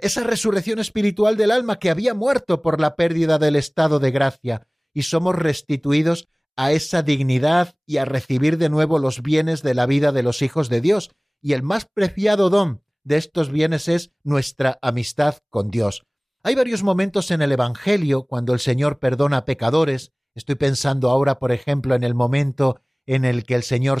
Esa resurrección espiritual del alma que había muerto por la pérdida del estado de gracia, y somos restituidos a esa dignidad y a recibir de nuevo los bienes de la vida de los hijos de Dios. Y el más preciado don de estos bienes es nuestra amistad con Dios. Hay varios momentos en el Evangelio cuando el Señor perdona pecadores. Estoy pensando ahora, por ejemplo, en el momento en el que el Señor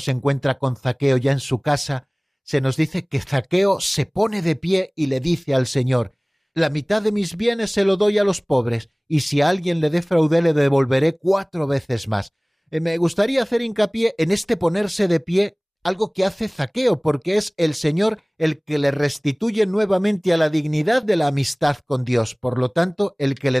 se encuentra con Zaqueo ya en su casa. Se nos dice que Zaqueo se pone de pie y le dice al Señor, la mitad de mis bienes se lo doy a los pobres, y si a alguien le defraudé le devolveré cuatro veces más. Eh, me gustaría hacer hincapié en este ponerse de pie, algo que hace Zaqueo, porque es el Señor el que le restituye nuevamente a la dignidad de la amistad con Dios, por lo tanto, el que le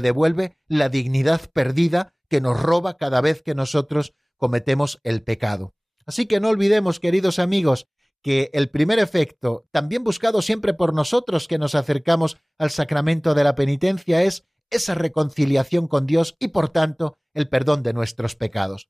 devuelve la dignidad perdida que nos roba cada vez que nosotros cometemos el pecado. Así que no olvidemos, queridos amigos, que el primer efecto, también buscado siempre por nosotros que nos acercamos al sacramento de la penitencia, es esa reconciliación con Dios y por tanto el perdón de nuestros pecados.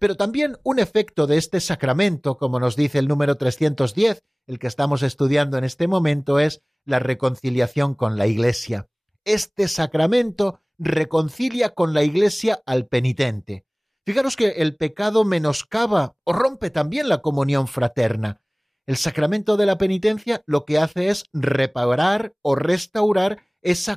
Pero también un efecto de este sacramento, como nos dice el número 310, el que estamos estudiando en este momento, es la reconciliación con la Iglesia. Este sacramento reconcilia con la Iglesia al penitente. Fijaros que el pecado menoscaba o rompe también la comunión fraterna. El sacramento de la penitencia lo que hace es reparar o restaurar esa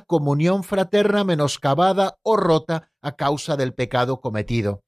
comunión fraterna menoscabada o rota a causa del pecado cometido.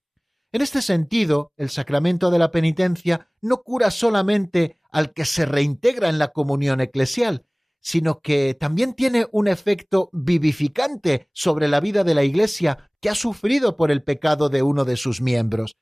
En este sentido, el sacramento de la penitencia no cura solamente al que se reintegra en la comunión eclesial, sino que también tiene un efecto vivificante sobre la vida de la Iglesia que ha sufrido por el pecado de uno de sus miembros.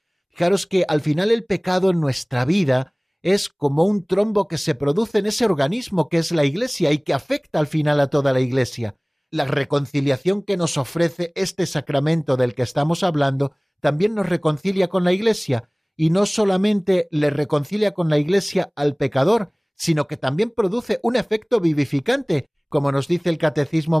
Fijaros que al final el pecado en nuestra vida es como un trombo que se produce en ese organismo que es la Iglesia y que afecta al final a toda la Iglesia. La reconciliación que nos ofrece este sacramento del que estamos hablando también nos reconcilia con la Iglesia, y no solamente le reconcilia con la Iglesia al pecador, sino que también produce un efecto vivificante, como nos dice el Catecismo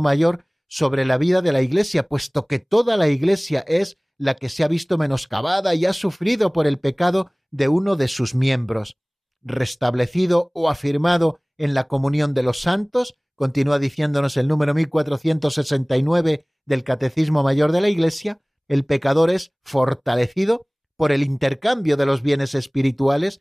Mayor sobre la vida de la Iglesia, puesto que toda la Iglesia es la que se ha visto menoscabada y ha sufrido por el pecado de uno de sus miembros. Restablecido o afirmado en la comunión de los santos, continúa diciéndonos el número 1469 del Catecismo Mayor de la Iglesia, el pecador es fortalecido por el intercambio de los bienes espirituales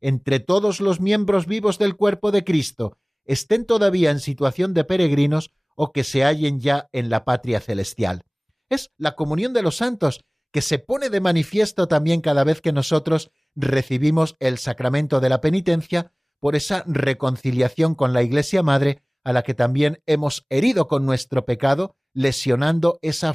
entre todos los miembros vivos del cuerpo de Cristo, estén todavía en situación de peregrinos o que se hallen ya en la patria celestial. Es la comunión de los santos que se pone de manifiesto también cada vez que nosotros recibimos el sacramento de la penitencia por esa reconciliación con la Iglesia Madre a la que también hemos herido con nuestro pecado, lesionando esa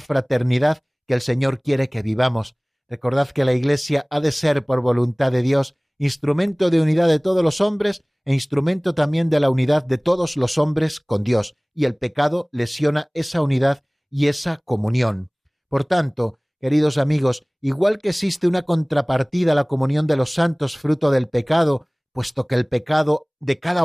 fraternidad que el Señor quiere que vivamos. Recordad que la Iglesia ha de ser, por voluntad de Dios, instrumento de unidad de todos los hombres e instrumento también de la unidad de todos los hombres con Dios, y el pecado lesiona esa unidad y esa comunión. Por tanto, Queridos amigos, igual que existe una contrapartida a la comunión de los santos fruto del pecado, puesto que el pecado de cada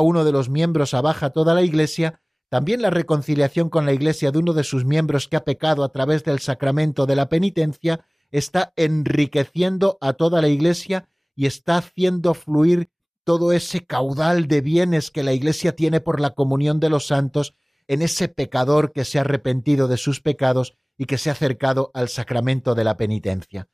uno de los miembros abaja toda la Iglesia, también la reconciliación con la Iglesia de uno de sus miembros que ha pecado a través del sacramento de la penitencia está enriqueciendo a toda la Iglesia y está haciendo fluir todo ese caudal de bienes que la Iglesia tiene por la comunión de los santos en ese pecador que se ha arrepentido de sus pecados y que se ha acercado al sacramento de la penitencia.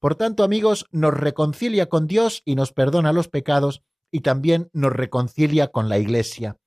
Por tanto, amigos, nos reconcilia con Dios y nos perdona los pecados y también nos reconcilia con la Iglesia.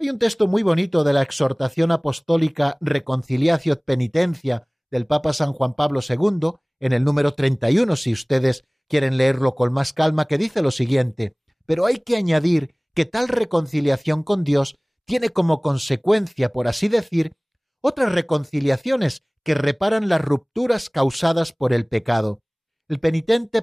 Hay un texto muy bonito de la exhortación apostólica Reconciliatio Penitencia del Papa San Juan Pablo II, en el número 31, si ustedes quieren leerlo con más calma, que dice lo siguiente, pero hay que añadir que tal reconciliación con Dios tiene como consecuencia, por así decir, otras reconciliaciones que reparan las rupturas causadas por el pecado. El penitente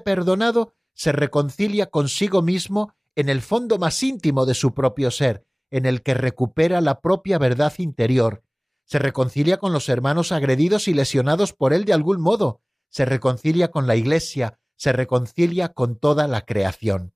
perdonado se reconcilia consigo mismo en el fondo más íntimo de su propio ser, en el que recupera la propia verdad interior. Se reconcilia con los hermanos agredidos y lesionados por él de algún modo. Se reconcilia con la Iglesia, se reconcilia con toda la creación.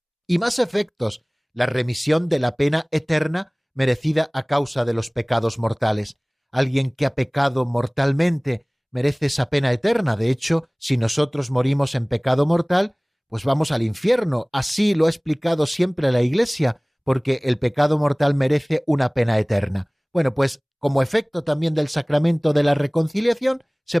Y más efectos, la remisión de la pena eterna merecida a causa de los pecados mortales. Alguien que ha pecado mortalmente merece esa pena eterna. De hecho, si nosotros morimos en pecado mortal, pues vamos al infierno. Así lo ha explicado siempre la Iglesia, porque el pecado mortal merece una pena eterna. Bueno, pues como efecto también del sacramento de la reconciliación, se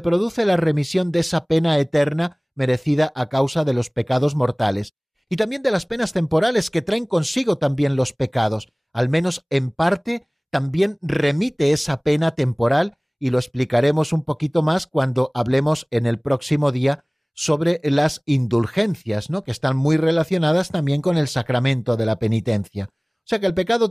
produce la remisión de esa pena eterna merecida a causa de los pecados mortales, y también de las penas temporales que traen consigo también los pecados. al menos en parte, también remite esa pena temporal y lo explicaremos un poquito más cuando hablemos en el próximo día sobre las indulgencias, ¿no? que están muy relacionadas también con el sacramento de la penitencia. O sea que el pecado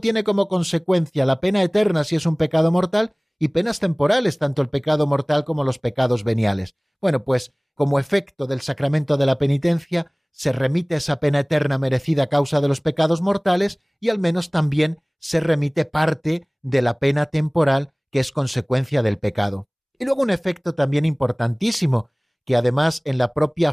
tiene como consecuencia la pena eterna si es un pecado mortal y penas temporales, tanto el pecado mortal como los pecados veniales. Bueno, pues como efecto del sacramento de la penitencia, se remite esa pena eterna merecida a causa de los pecados mortales y al menos también se remite parte de la pena temporal que es consecuencia del pecado. Y luego un efecto también importantísimo, que además en la propia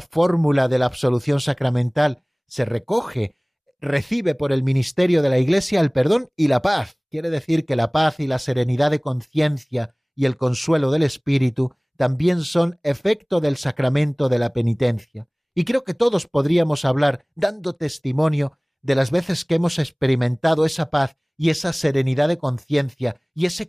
fórmula de la absolución sacramental se recoge, recibe por el ministerio de la Iglesia el perdón y la paz. Quiere decir que la paz y la serenidad de conciencia y el consuelo del espíritu también son efecto del sacramento de la penitencia. Y creo que todos podríamos hablar, dando testimonio, de las veces que hemos experimentado esa paz y esa serenidad de conciencia y ese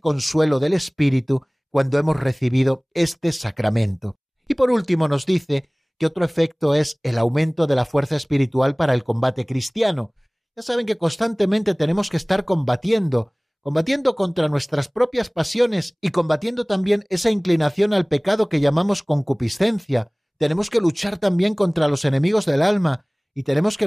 consuelo del espíritu cuando hemos recibido este sacramento. Y por último nos dice que otro efecto es el aumento de la fuerza espiritual para el combate cristiano. Ya saben que constantemente tenemos que estar combatiendo, combatiendo contra nuestras propias pasiones y combatiendo también esa inclinación al pecado que llamamos concupiscencia. Tenemos que luchar también contra los enemigos del alma y tenemos que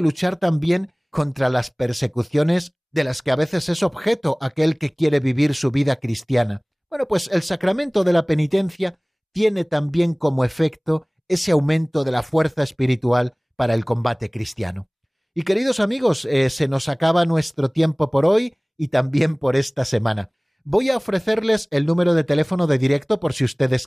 luchar también contra las persecuciones de las que a veces es objeto aquel que quiere vivir su vida cristiana. Bueno, pues el sacramento de la penitencia tiene también como efecto ese aumento de la fuerza espiritual para el combate cristiano. Y queridos amigos, eh, se nos acaba nuestro tiempo por hoy y también por esta semana. Voy a ofrecerles el número de teléfono de directo por si ustedes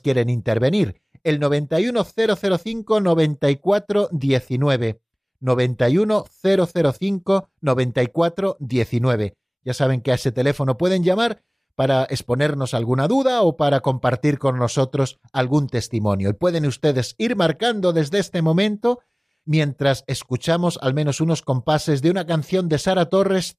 quieren intervenir, el 91005 9419. 91005 9419. Ya saben que a ese teléfono pueden llamar para exponernos alguna duda o para compartir con nosotros algún testimonio. Y pueden ustedes ir marcando desde este momento mientras escuchamos al menos unos compases de una canción de Sara Torres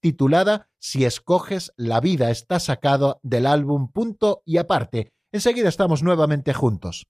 titulada Si escoges la vida está sacado del álbum Punto y aparte. Enseguida estamos nuevamente juntos.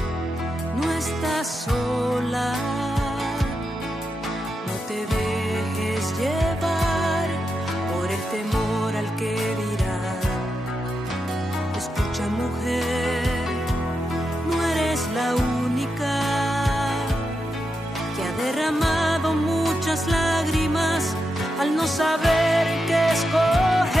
No saber qué escoger.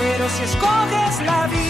Pero si escoges la vida,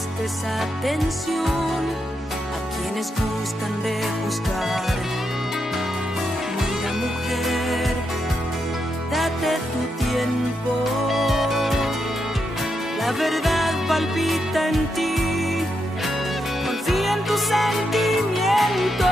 prestes atención a quienes gustan de juzgar. Mira mujer, date tu tiempo, la verdad palpita en ti, confía en tus sentimientos,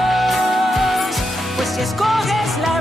pues si escoges la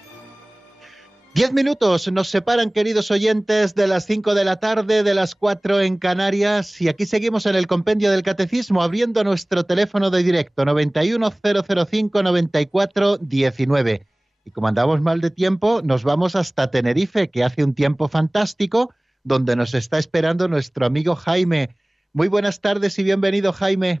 Diez minutos nos separan, queridos oyentes, de las cinco de la tarde, de las cuatro en Canarias, y aquí seguimos en el compendio del catecismo, abriendo nuestro teléfono de directo, 91005-9419. Y como andamos mal de tiempo, nos vamos hasta Tenerife, que hace un tiempo fantástico, donde nos está esperando nuestro amigo Jaime. Muy buenas tardes y bienvenido, Jaime.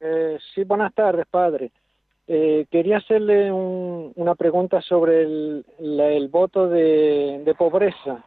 Eh, sí, buenas tardes, padre. Eh, quería hacerle una pregunta sobre el, voto de, pobreza.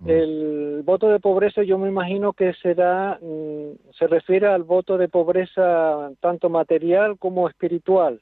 Mm. El voto de pobreza yo me imagino que será, mm, se refiere al voto de pobreza tanto material como espiritual.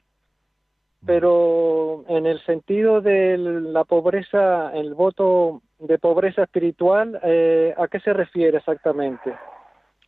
Mm. Pero en el sentido de la pobreza, el voto de pobreza espiritual, eh, ¿a qué se refiere exactamente?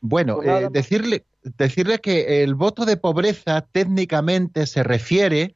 Bueno, pues eh, decirle, decirle que el voto de pobreza técnicamente se refiere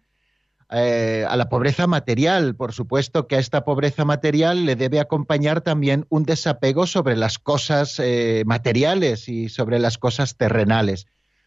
eh, a la pobreza material. Por supuesto que a esta pobreza material le debe acompañar también un desapego sobre las cosas eh, materiales y sobre las cosas terrenales.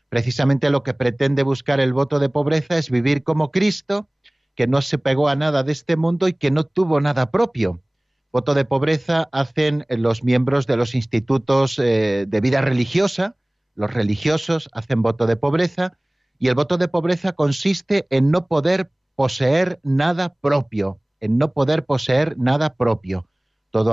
Precisamente lo que pretende buscar el voto de pobreza es vivir como Cristo, que no se pegó a nada de este mundo y que no tuvo nada propio. Voto de pobreza hacen los miembros de los institutos eh, de vida religiosa, los religiosos hacen voto de pobreza, y el voto de pobreza consiste en no poder poseer nada propio, en no poder poseer nada propio. Todo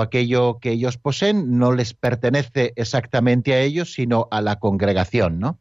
aquello que ellos poseen no les pertenece exactamente a ellos, sino a la congregación, ¿no?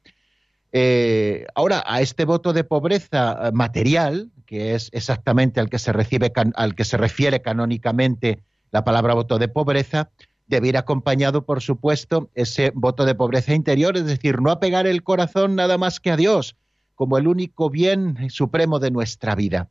Eh, ahora, a este voto de pobreza material, que es exactamente al que se recibe, al que se refiere canónicamente la palabra voto de pobreza, debe ir acompañado, por supuesto, ese voto de pobreza interior, es decir, no apegar el corazón nada más que a Dios como el único bien supremo de nuestra vida.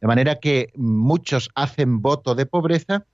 De manera que muchos hacen voto de pobreza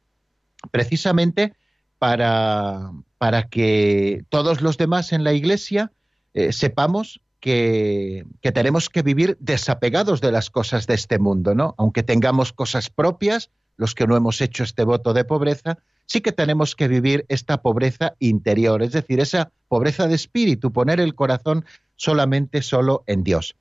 precisamente para, para que todos los demás en la Iglesia eh, sepamos que, que, tenemos que vivir desapegados de las cosas de este mundo, ¿no? Aunque tengamos cosas propias, los que no hemos hecho este voto de pobreza, sí que tenemos que vivir esta pobreza interior, es decir, esa pobreza de espíritu, poner el corazón solamente solo en Dios.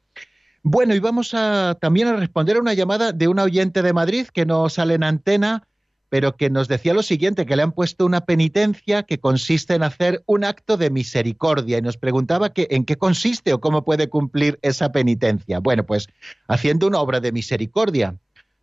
Bueno, y vamos a, también a responder a una llamada de una oyente de Madrid que no sale en antena, pero que nos decía lo siguiente, que le han puesto una penitencia que consiste en hacer un acto de misericordia y nos preguntaba que, en qué consiste o cómo puede cumplir esa penitencia. Bueno, pues haciendo una obra de misericordia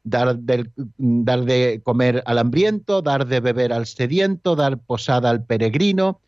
dar, dar de comer al hambriento, dar de beber al sediento, dar posada al peregrino.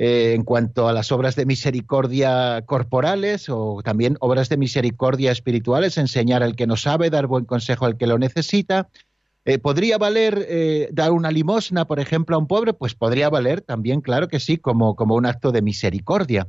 Eh, en cuanto a las obras de misericordia corporales o también obras de misericordia espirituales, enseñar al que no sabe, dar buen consejo al que lo necesita. Eh, ¿Podría valer eh, dar una limosna, por ejemplo, a un pobre? Pues podría valer también, claro que sí, como, como un acto de misericordia.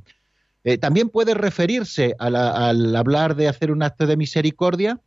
también puede referirse al hablar de hacer un acto de misericordia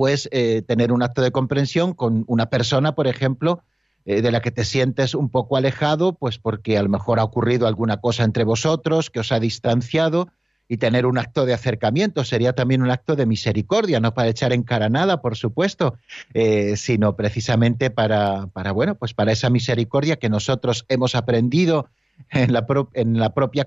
pues tener un acto de comprensión con una persona, por ejemplo, eh, de la que te sientes un poco alejado, pues porque a lo mejor ha ocurrido alguna cosa entre vosotros que os ha distanciado y tener un acto de acercamiento sería también un acto de misericordia, no para echar en cara nada, por supuesto, eh, sino precisamente para, para, bueno, pues para esa misericordia que nosotros hemos aprendido en la, en la propia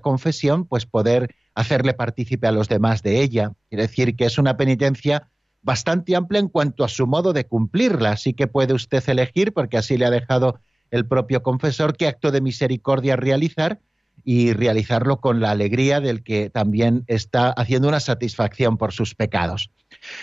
confesión, pues poder hacerle partícipe a los demás de ella. Quiere decir que es una penitencia bastante amplia en cuanto a su modo de cumplirla, así que puede usted elegir, porque así le ha dejado el propio confesor, qué acto de misericordia realizar y realizarlo con la alegría del que también está haciendo una satisfacción por sus pecados.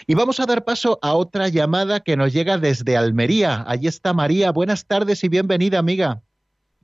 Y vamos a dar paso a otra llamada que nos llega desde Almería. Allí está María. Buenas tardes y bienvenida, amiga.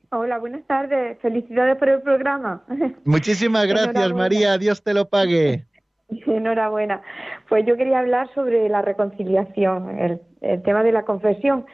Hola, buenas tardes. Felicidades por el programa. Muchísimas gracias, María. Dios te lo pague. Enhorabuena. Pues yo quería hablar sobre la reconciliación, el, tema de la confesión,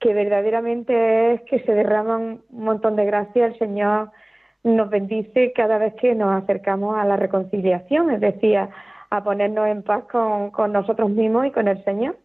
que verdaderamente es que se derraman un montón de gracias. El Señor nos bendice cada vez que nos acercamos a la reconciliación, es decir, a, ponernos en paz con, nosotros mismos y con el Señor.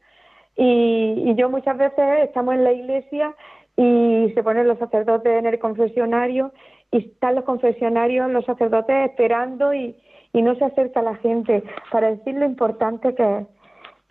Y, y yo muchas veces estamos en la iglesia y se ponen los sacerdotes en el confesionario y están los confesionarios, los sacerdotes esperando y, y no se acerca a la gente para decir lo importante que es.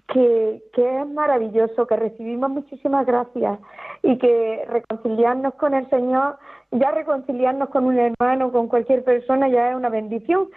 Que, es maravilloso, que recibimos muchísimas gracias y que reconciliarnos con el Señor, ya reconciliarnos con un hermano, con cualquier persona ya es una bendición.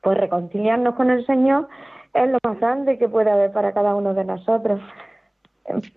Pues reconciliarnos con el Señor es lo más grande que puede haber para cada uno de nosotros.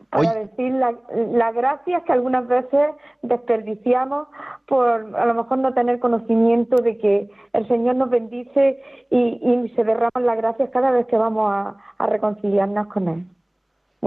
Para decir las la gracias que algunas veces desperdiciamos por a lo mejor no tener conocimiento de que el Señor nos bendice y, se derraman las gracias cada vez que vamos a, reconciliarnos con Él.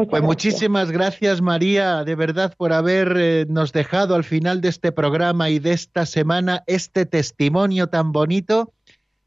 pues muchísimas gracias María, de verdad, por habernos eh, dejado al final de este programa y de esta semana este testimonio tan bonito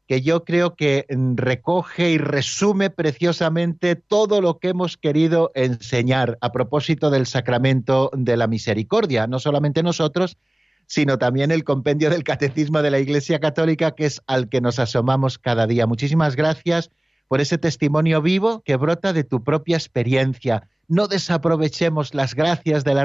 que yo creo que mm, recoge y resume preciosamente todo lo que hemos querido enseñar a propósito del sacramento de la misericordia, no solamente nosotros, sino también el compendio del Catecismo de la Iglesia Católica, que es al que nos asomamos cada día. Muchísimas gracias por ese testimonio vivo que brota de tu propia experiencia. No desaprovechemos las gracias de la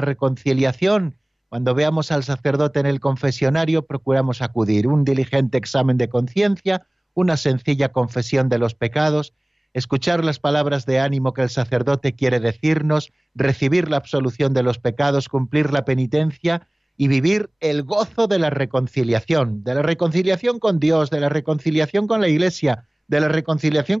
reconciliación. Cuando veamos al sacerdote en el confesionario, procuramos acudir. Un diligente examen de conciencia, una sencilla confesión de los pecados, escuchar las palabras de ánimo que el sacerdote quiere decirnos, recibir la absolución de los pecados, cumplir la penitencia y vivir el gozo de la reconciliación, de la reconciliación con Dios, de la reconciliación con la Iglesia, de la reconciliación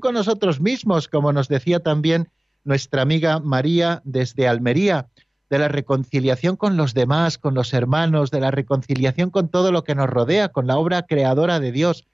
con nosotros mismos, como nos decía también nuestra amiga María desde Almería, de la reconciliación con los demás, con los hermanos, de la reconciliación con todo lo que nos rodea, con la obra creadora de Dios,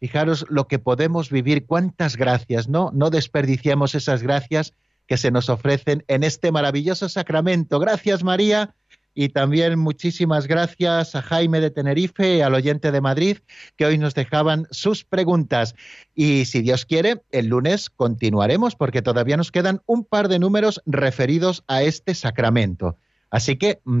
Fijaros lo que podemos vivir, cuántas gracias, ¿no? No desperdiciamos esas gracias que se nos ofrecen en este maravilloso sacramento. Gracias, María. Y también muchísimas gracias a Jaime de Tenerife y al oyente de Madrid que hoy nos dejaban sus preguntas. Y si Dios quiere, el lunes continuaremos porque todavía nos quedan un par de números referidos a este sacramento. Así que mm,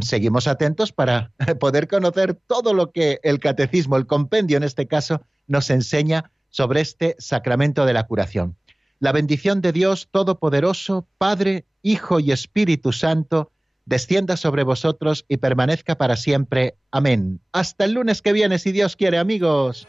seguimos atentos para poder conocer todo lo que el catecismo, el compendio en este caso, nos enseña sobre este sacramento de la curación. La bendición de Dios Todopoderoso, Padre, Hijo y Espíritu Santo, descienda sobre vosotros y permanezca para siempre. Amén. Hasta el lunes que viene, si Dios quiere, amigos.